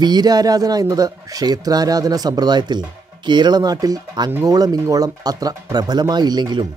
വീരാരാധന എന്നത് ക്ഷേത്രാരാധന സമ്പ്രദായത്തിൽ കേരള നാട്ടിൽ അങ്ങോളം ഇങ്ങോളം അത്ര പ്രബലമായില്ലെങ്കിലും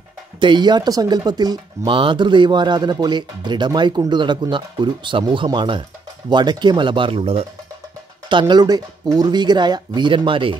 തെയ്യാട്ട സങ്കല്പത്തിൽ മാതൃദൈവാരാധന പോലെ ദൃഢമായി കൊണ്ടു നടക്കുന്ന ഒരു സമൂഹമാണ് വടക്കേ മലബാറിലുള്ളത്. തങ്ങളുടെ പൂർവീകരായ വീരന്മാരെ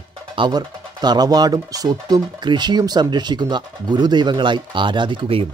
അവർ തറവാടും സ്വത്തും കൃഷിയും സംരക്ഷിക്കുന്ന ഗുരുദൈവങ്ങളായി ആരാധിക്കുകയും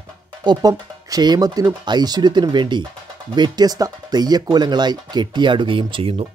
ഒപ്പം ക്ഷേമത്തിനും ഐശ്വര്യത്തിനും വേണ്ടി വ്യത്യസ്ത തെയ്യക്കോലങ്ങളായി കെട്ടിയാടുകയും ചെയ്യുന്നു.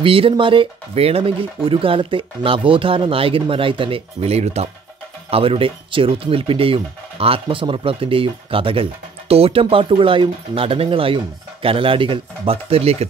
വീരന്മാരെ വേണമെങ്കിൽ ഒരു കാലത്തെ നവോത്ഥാന നായകന്മാരായി തന്നെ വിലയിരുത്താം. അവരുടെ ചെറുത്തുനിൽപ്പിന്റെയും ആത്മസമർപ്പണത്തിന്റെയും കഥകൾ തോറ്റം പാട്ടുകളായും നടനങ്ങളായും കനലാടികൾ ഭക്തരിലേക്ക്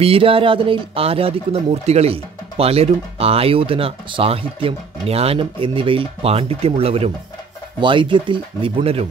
വീരാരാധനയിൽ ആരാധിക്കുന്ന മൂർത്തികളിൽ പലരും ആയോധന സാഹിത്യം ജ്ഞാനം എന്നിവയിൽ പാണ്ഡിത്യമുള്ളവരും വൈദ്യത്തിൽ നിപുണരും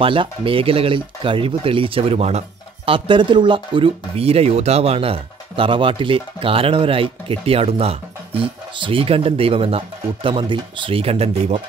പല മേഖലകളിൽ കഴിവ് തെളിയിച്ചവരുമാണ്. അത്തരത്തിലുള്ള ഒരു വീരയോദ്ധാവാണ് തറവാട്ടിലെ കാരണവരായി കെട്ടിയാടുന്ന ഈ ശ്രീകണ്ഠൻ ദൈവമെന്ന ഉത്തമന്തിൽ ശ്രീകണ്ഠൻ ദൈവം.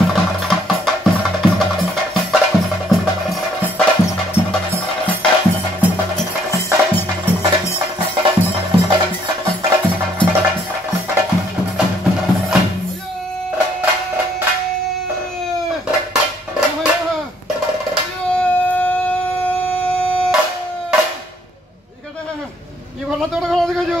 വെള്ളത്തോടെ കഴിഞ്ഞു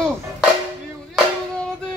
ഈ ഉദയനാമത്തിൽ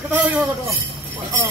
看到了吗？看到了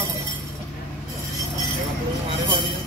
吗？